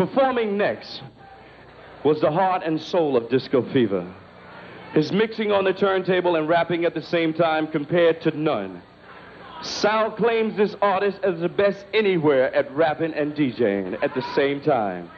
Performing next was the heart and soul of Disco Fever. His mixing on the turntable and rapping at the same time compared to none. Sal claims this artist as the best anywhere at rapping and DJing at the same time.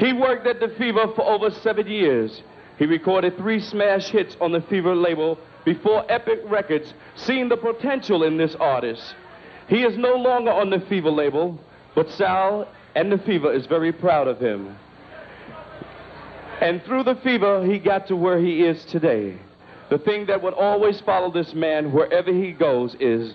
He worked at the Fever for over seven years. He recorded three smash hits on the Fever label before Epic Records seen the potential in this artist. He is no longer on the Fever label, but Sal and the Fever is very proud of him. And through the Fever, he got to where he is today. The thing that would always follow this man wherever he goes is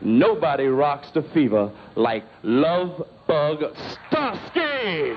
nobody rocks the Fever like Love Bug Starsky.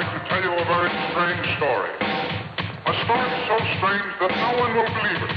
Here to tell you a very strange story. A story so strange that no one will believe it.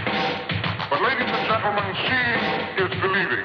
But ladies and gentlemen, seeing is believing.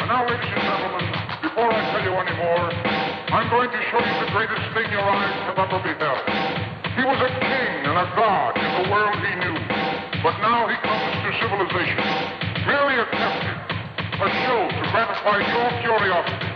And now, ladies and gentlemen, before I tell you any more, I'm going to show you the greatest thing your eyes have ever beheld. He was a king and a god in the world he knew. But now he comes to civilization. Merely a captive. A show to gratify your curiosity.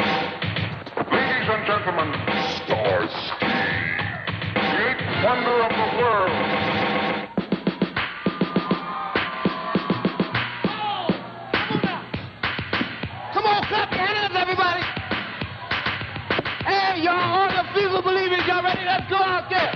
Y'all, all the fever believers, y'all ready? Let's go out there.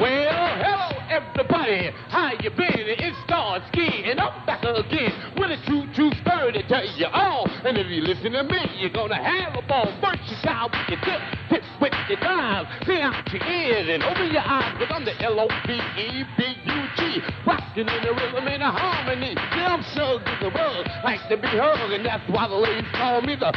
Well, hello, everybody. How you been? It's Starski, and I'm back again with a true, true story to tell you all. And if you listen to me, you're gonna have a ball. First, you shout with your tip, tip with your dive. Clear out your ears and open your eyes, because I'm the L-O-V-E-B-U-G. Rockin' in the rhythm and the harmony. Yeah, I'm good the bug, like to be hugged, and that's why the ladies call me the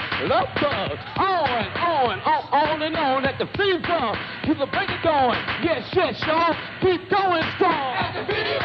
love bug. On on at the fever, to the break of dawn. Yes, yes, y'all, keep going strong. At the fever.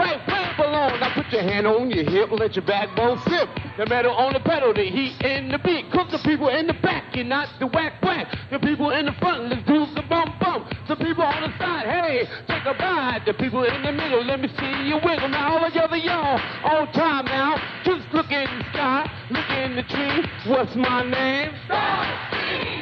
Right, where it belong. Now put your hand on your hip, let your backbone flip. The metal on the pedal, the heat in the beat. Cook the people in the back and not the whack whack. The people in the front, let's do the bump bump. The people on the side, hey, take a ride. The people in the middle, let me see you wiggle. Now all together, y'all, on time now. Just look in the sky, look in the tree. What's my name?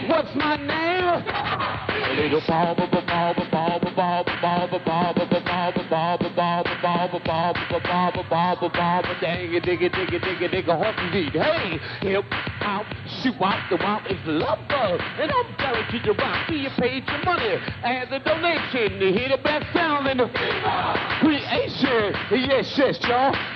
What's my name? Little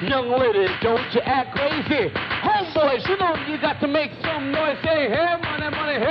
young ladies, don't you act crazy. Homeboys, you know you got to make some noise. Say, hey, money, money, hey,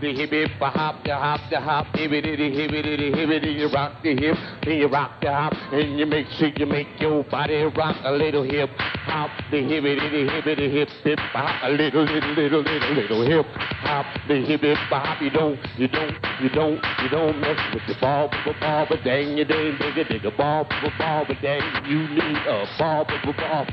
the hip hip hop, the hop, the hop, hibbity hibbity hibbity, hip, rock the hip, then you rock the hop, and you make sure you make your body rock a little hip hop, the hibbity hibbity hip hip hop, a little little little little little hip hop, the hip hip hop. You don't, you don't, you don't, you don't mess with the ball, ball, ball, but dang you dang digga digga ball, ball, ball, but dang you need a ball, ball, ball.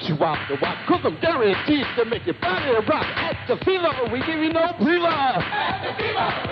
She rock the rock, cook 'em guaranteed to make your body rock. At the fever, we give you no fever. At the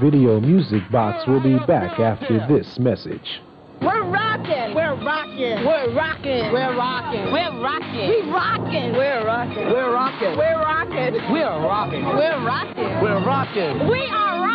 Video Music Box will be back after this message. We're rocking. We're rocking. We're rocking. We're rocking. We're rocking. We rocking. We're rocking. We're rocking. We're rocking. We're rocking. We're rocking. We're rocking. We are rocking.